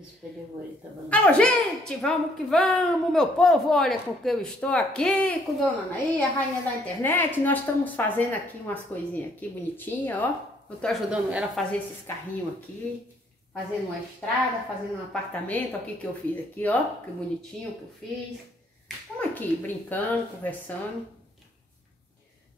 Tá Alô, gente, vamos que vamos, meu povo. Olha, porque eu estou aqui com Dona Anaí, a rainha da internet. Nós estamos fazendo aqui umas coisinhas aqui bonitinhas, ó. Eu tô ajudando ela a fazer esses carrinhos aqui, fazendo uma estrada, fazendo um apartamento. Aqui que eu fiz aqui, ó. Que bonitinho que eu fiz. Estamos aqui brincando, conversando,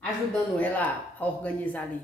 ajudando ela a organizar ali.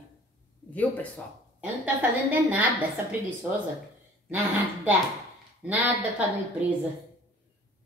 Viu, pessoal? Ela não tá fazendo de nada, essa preguiçosa. Nada. Nada para a empresa.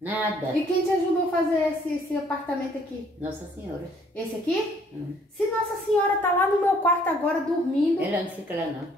Nada. E quem te ajudou a fazer esse, esse apartamento aqui? Nossa Senhora. Esse aqui? Hum. Se Nossa Senhora tá lá no meu quarto agora dormindo. Ela não fica lá não.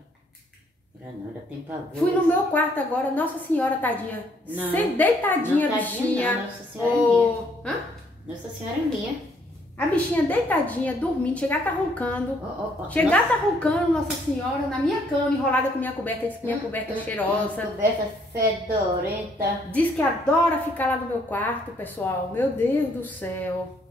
Ela não, ela tem pavor. Fui no meu quarto agora, Nossa Senhora, tadinha. Não. Sem deitadinha, não, tadinha, bichinha. Não, Nossa Senhora oh. é minha. Hã? Nossa Senhora é minha. A bichinha deitadinha, dormindo, chegar tá roncando. Oh, oh, oh. Chegar tá roncando, Nossa Senhora, na minha cama, enrolada com minha coberta, diz que minha coberta é cheirosa. Coberta fedorenta. Diz que adora ficar lá no meu quarto, pessoal. Meu Deus do céu.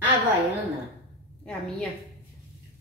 Havaiana. É a minha.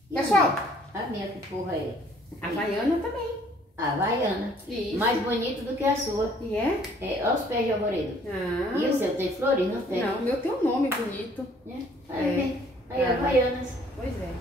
E pessoal. A minha que porra é? Havaiana também. Havaiana. Isso. Mais bonito do que a sua. E é? É, olha os pés de arvoredo. Ah. E o seu tem flores, não tem? Não, o meu tem um nome bonito. É. Aí, é. aí ah. Havaianas. Pois é.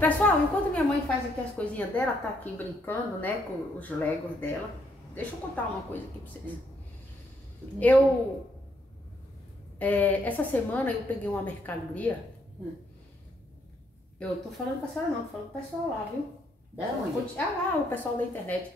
Pessoal, enquanto minha mãe faz aqui as coisinhas dela, tá aqui brincando, né, com os legos dela. Deixa eu contar uma coisa aqui pra vocês. Eu, é, essa semana eu peguei uma mercadoria. Hum. Eu tô falando pra senhora não, tô falando pro pessoal lá, viu? Da onde? Ah, lá, o pessoal da internet.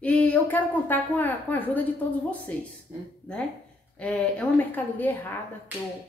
E eu quero contar com a, com a ajuda de todos vocês, né? É, é uma mercadoria errada que eu,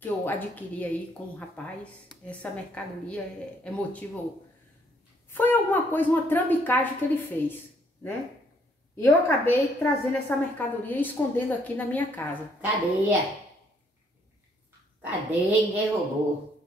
que eu adquiri aí com um rapaz. Essa mercadoria é, é motivo... Foi alguma coisa, uma trambicagem que ele fez, né? E eu acabei trazendo essa mercadoria e escondendo aqui na minha casa. Cadeia! Cadê? Ninguém roubou.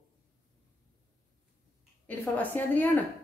Ele falou assim, Adriana,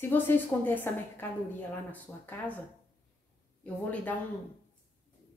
se você esconder essa mercadoria lá na sua casa, eu vou lhe dar um.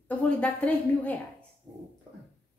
Eu vou lhe dar 3 mil reais.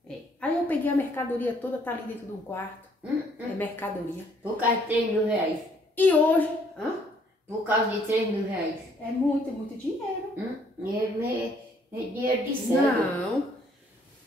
É. Aí eu peguei a mercadoria toda, tá ali dentro de um quarto. Hum, hum. É mercadoria. Por causa de 3 mil reais. E hoje. Hã? Por causa de 3 mil reais. É muito, é muito dinheiro. Hum, é, é, é dinheiro de cego. Não.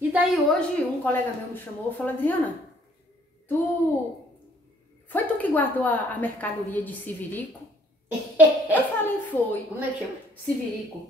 E daí hoje um colega meu me chamou e falou, Adriana, tu foi tu que guardou a, a mercadoria de Sivirico? Eu falei, foi. Como é que chama? Sivirico.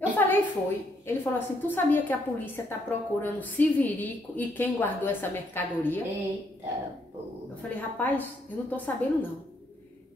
Eu falei, foi. Ele falou assim, tu sabia que a polícia tá procurando Sivirico e quem guardou essa mercadoria? Eita porra. Eu falei, rapaz, eu não tô sabendo não.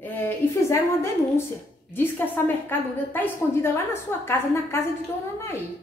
É, e fizeram uma denúncia. Diz que essa mercadoria tá escondida lá na sua casa, na casa de Dona Naí.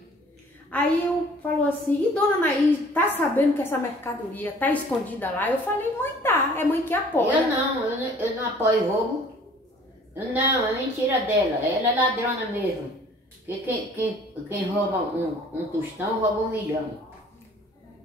Aí eu falou assim, e dona Naí, tá sabendo que essa mercadoria tá escondida lá? Eu falei, mãe, tá, é mãe que apoia. Eu não, eu não, eu não apoio roubo. Não, é mentira dela, ela é ladrona mesmo. Porque quem, quem, quem rouba um, um tostão, rouba um milhão.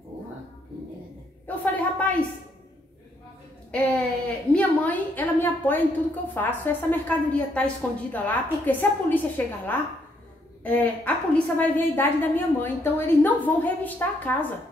Porra, que merda. Eu falei, rapaz, é, minha mãe, ela me apoia em tudo que eu faço. Essa mercadoria tá escondida lá, porque se a polícia chegar lá, é, a polícia vai ver a idade da minha mãe, então eles não vão revistar a casa.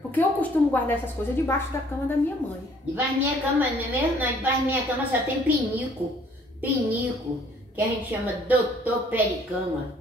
Porque eu costumo guardar essas coisas debaixo da cama da minha mãe. Debaixo da minha cama, não é mesmo? Debaixo da minha cama só tem pinico. Pinico, que a gente chama doutor pé de cama.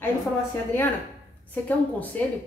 Aí ele falou assim, Adriana, você quer um conselho?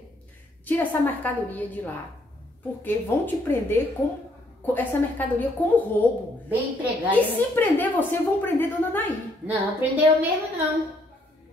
Tira essa mercadoria de lá. Porque vão te prender com, com essa mercadoria como roubo. Bem empregado. E né? se prender você, vão prender Dona Naí. Não, prendeu mesmo não.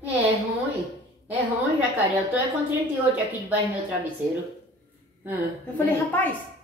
É ruim. É ruim, jacaré. Eu tô é com 38 aqui debaixo do meu travesseiro. Ah, eu falei, é. rapaz,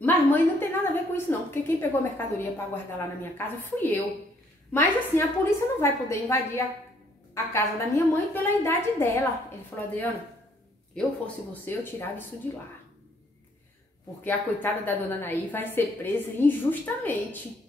mas mãe não tem nada a ver com isso não, porque quem pegou a mercadoria para guardar lá na minha casa fui eu. Mas assim, a polícia não vai poder invadir a, a casa da minha mãe pela idade dela. Ele falou, Adriana, eu fosse você, eu tirava isso de lá. Porque a coitada da dona Naí vai ser presa injustamente.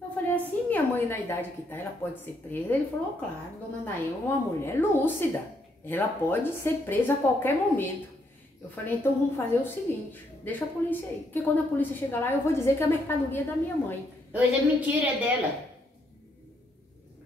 Eu falei assim, minha mãe na idade que tá, ela pode ser presa? Ele falou, claro, dona Naí é uma mulher lúcida. Ela pode ser presa a qualquer momento. Eu falei, então vamos fazer o seguinte, deixa a polícia aí. Porque quando a polícia chegar lá, eu vou dizer que a mercadoria é da minha mãe. Pois é mentira, é dela.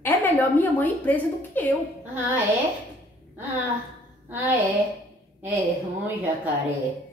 É melhor minha mãe presa do que eu. Ah, é? Ah, ah é. É ruim, jacaré.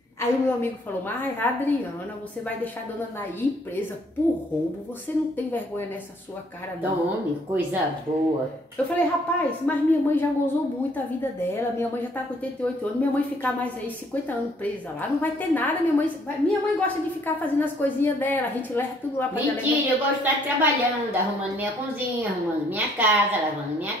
Aí o meu amigo falou, mas Adriana, você vai deixar a dona Naí presa por roubo. Você não tem vergonha nessa sua cara, não. Tome, coisa boa. Eu falei, rapaz, mas minha mãe já gozou muito a vida dela. Minha mãe já tá com 88 anos. Minha mãe ficar mais aí 50 anos presa lá, não vai ter nada. Minha mãe, minha mãe gosta de ficar fazendo as coisinhas dela. A gente leva tudo lá pra Mentira, eu gosto de estar trabalhando, arrumando minha cozinha, arrumando minha casa, lavando minha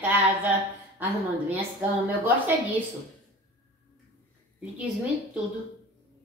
casa, arrumando minhas camas. Eu gosto é disso. Ele desmente tudo.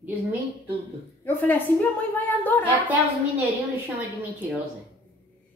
Desmente tudo. Eu falei assim, minha mãe vai adorar. Até os mineirinhos lhe chamam de mentirosa.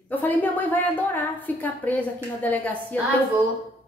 Eu falei, minha mãe vai adorar ficar presa aqui na delegacia. Ah, vou.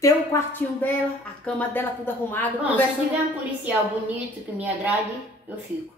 Ter o quartinho dela, a cama dela tudo arrumado. Bom, se tiver um policial bonito que me agrade, eu fico.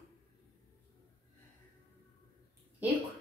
Fico.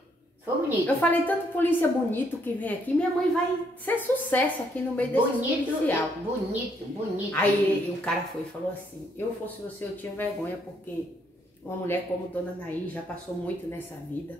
Foi bonito. Eu falei, tanto polícia bonito que vem aqui, minha mãe vai ser sucesso aqui no meio desse bonito, policial. Bonito, bonito. Aí o cara foi e falou assim, eu fosse você, eu tinha vergonha, porque uma mulher como Dona Naí já passou muito nessa vida.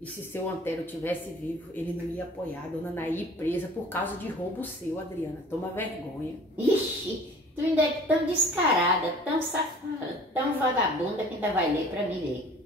E se seu Antero tivesse vivo, ele não ia apoiar a Dona Naí presa por causa de roubo seu, Adriana. Toma vergonha. Ixi, tu ainda é tão descarada, tão safada, tão vagabunda que ainda vai ler pra me ler.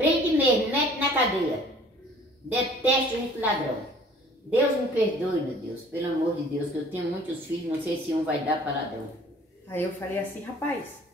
Prende mesmo, mete na cadeia. Deteste gente ladrão. Deus me perdoe, meu Deus, pelo amor de Deus, que eu tenho muitos filhos, não sei se um vai dar para ladrão. Aí eu falei assim, rapaz,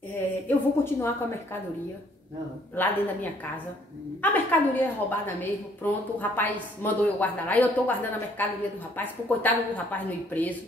é, eu vou continuar com a mercadoria uhum. lá dentro da minha casa. Uhum. A mercadoria é roubada mesmo, pronto, o rapaz mandou eu guardar lá, e eu tô guardando a mercadoria do rapaz, por coitado do rapaz não ir preso.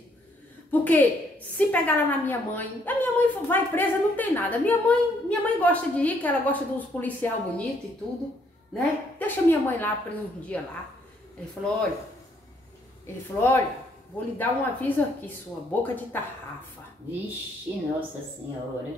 Porque se pegar lá na minha mãe, a minha mãe vai presa, não tem nada. Minha mãe, minha mãe gosta de ir, que ela gosta dos policial bonito e tudo, né? Deixa minha mãe lá para um dia lá. Ele falou, olha, ele falou, olha, vou lhe dar um aviso aqui, sua boca de tarrafa. Vixe, Nossa Senhora,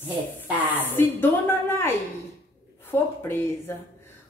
retado. Se Dona Naí for presa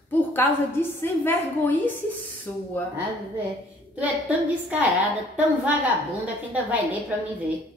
por causa de sem vergonhice sua. Ah, é. Tu é tão descarada, tão vagabunda que ainda vai ler pra me ver.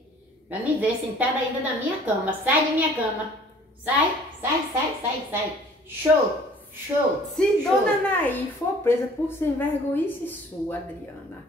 Pra me ver sentada ainda na minha cama. Sai da minha cama. Sai, sai, sai, sai, sai. Show, show. Se show. Dona Naí for presa por sem vergonhice sua, Adriana,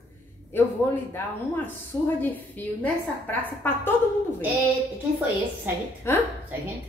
eu vou lhe dar uma surra de fio nessa praça pra todo mundo ver. É, quem foi esse, sargento? Hã? Sargento?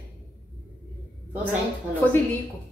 Foi o sargento? Foi Bilico.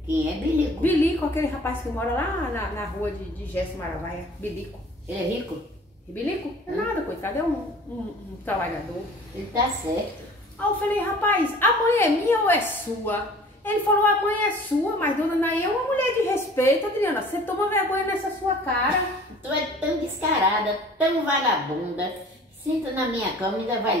Quem é Bilico? Bilico, aquele rapaz que mora lá na, na rua de, de Gesso Maravaia. Bilico. Ele é rico? Bilico? É nada, coitado, é um, um, um, trabalhador. Ele tá certo. Aí eu falei, rapaz, a mãe é minha ou é sua? Ele falou, a mãe é sua, mas dona Naí é uma mulher de respeito, Adriana. Você toma vergonha nessa sua cara. tu é tão descarada, tão vagabunda. Senta na minha cama e ainda vai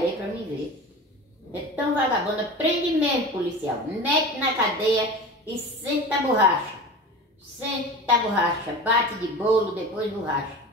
ler pra me ver. É tão vagabunda. Prende mesmo, policial. Mete na cadeia e senta a borracha. Senta a borracha, bate de bolo, depois borracha.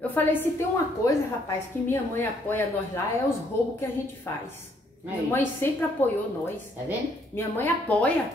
Eu falei, se tem uma coisa, rapaz, que minha mãe apoia nós lá, é os roubos que a gente faz. É minha mãe sempre apoiou nós. Tá vendo? Minha mãe apoia.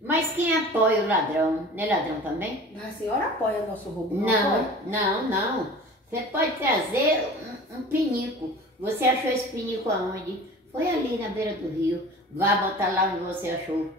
Mas quem apoia o ladrão? Não é ladrão também? A senhora apoia nosso roubo? Não, não, não, não. Você pode trazer um, um pinico. Você achou esse pinico aonde? Foi ali na beira do rio. Vá botar lá onde você achou.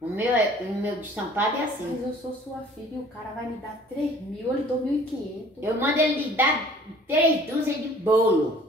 O meu, é, o meu de São Paulo é assim. Mas eu sou sua filha e o cara vai me dar 3 mil, eu lhe dou 1.500. Eu mando ele lhe dar 3 dúzias de bolo.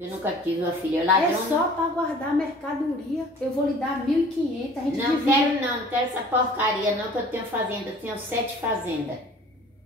Eu nunca tive uma filha ladrão. É só para guardar a mercadoria. Eu vou lhe dar 1.500. A gente não divide. quero não, não quero essa porcaria não, que eu tenho fazenda. Eu tenho sete fazendas.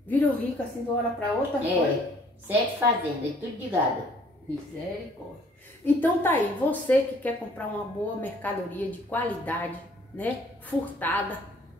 Virou rico assim de uma hora para outra? É, foi? sete fazendas e tudo de gado. Misericórdia. Então tá aí, você que quer comprar uma boa mercadoria de qualidade, né, furtada.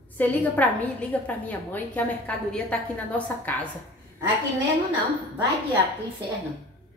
Você liga para mim, liga para minha mãe que a mercadoria tá aqui na nossa casa. Aqui mesmo não, vai diabo pro inferno.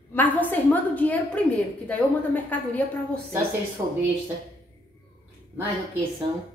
Mas vocês mandam o dinheiro primeiro, que daí eu mando a mercadoria para vocês. Só se eles for besta, mais do que são,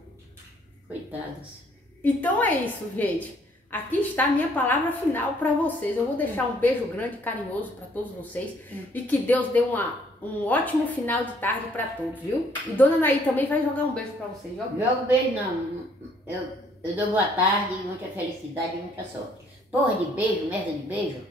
coitados. Então é isso, gente. Aqui está a minha palavra final para vocês. Eu vou deixar um beijo grande carinhoso para todos vocês hum. e que Deus dê uma um ótimo final de tarde para todos, viu? E Dona Naí também vai jogar um beijo para vocês. Joga. Jogo beijo não. Eu, eu dou boa tarde, muita felicidade e muita sorte. Porra de beijo, merda de beijo.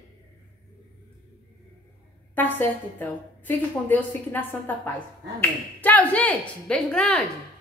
Tá certo então. Fique com Deus, fique na santa paz. Amém. Tchau, gente. Beijo grande.